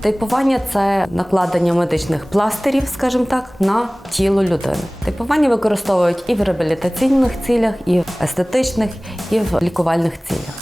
Тейпування це накладення медичних пластирів, скажімо так, на тіло людини. Тейпування використовують і в реабілітаційних цілях, і в естетичних, і в лікувальних цілях.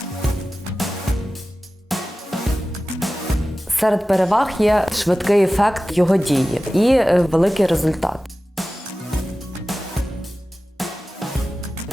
Серед переваг є швидкий ефект його дії і е, великий результат.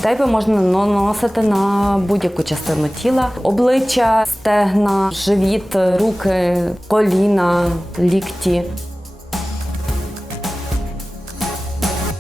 Тейпи можна наносити на будь-яку частину тіла: обличчя, стегна, живіт, руки, коліна, лікті.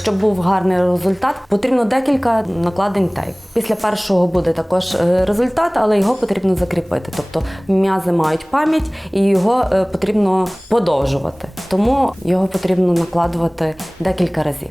Щоб був гарний результат, потрібно декілька накладень тейп. Після першого буде також е, результат, але його потрібно закріпити. Тобто м'язи мають пам'ять і його е, потрібно подовжувати. Тому його потрібно накладувати декілька разів.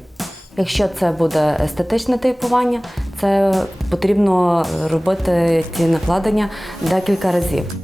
Якщо це буде естетичне тейпування, це потрібно робити ці накладення декілька разів.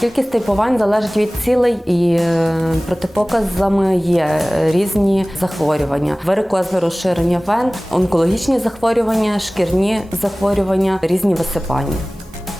Кількість типувань залежить від цілей і е, протипоказами є різні захворювання, варикозне розширення вен, онкологічні захворювання, шкірні захворювання, різні висипання,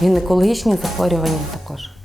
гінекологічні захворювання також.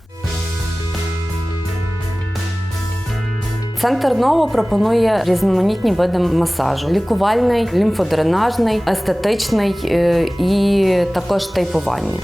Центр Ново пропонує різноманітні види масажу: лікувальний, лімфодренажний, естетичний е, і також тейпування.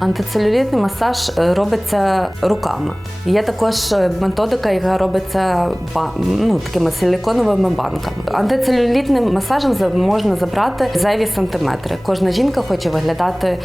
Антицелюлітний масаж е, робиться руками. Є також е, методика, яка робиться ну, такими силіконовими банками. Антицелюлітним масажем можна забрати зайві сантиметри. Кожна жінка хоче виглядати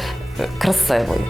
красивою.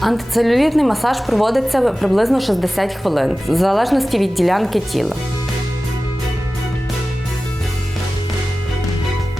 Антицелюлітний масаж проводиться приблизно 60 хвилин, в залежності від ділянки тіла.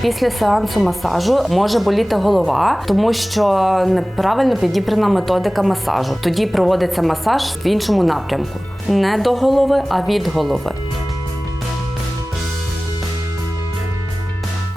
Після сеансу масажу може боліти голова, тому що неправильно підібрана методика масажу. Тоді проводиться масаж в іншому напрямку. Не до голови, а від голови.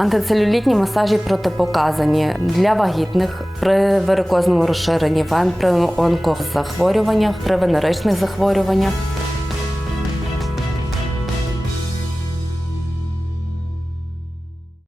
Антицелюлітні масажі протипоказані для вагітних при варикозному розширенні вен, при онкозахворюваннях, при венеричних захворюваннях.